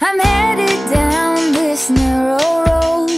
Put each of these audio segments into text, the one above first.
I'm headed down this narrow road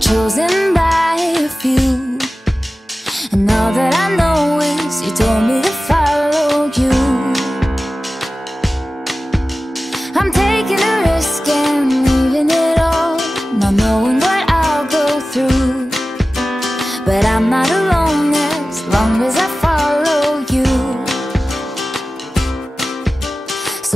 Chosen by a few. And all that I know is you told me to follow you. I'm taking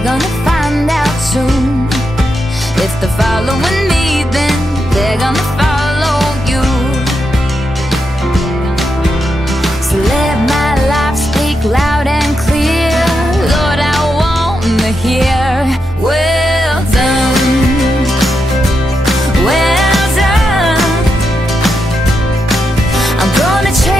We're gonna find out soon. If the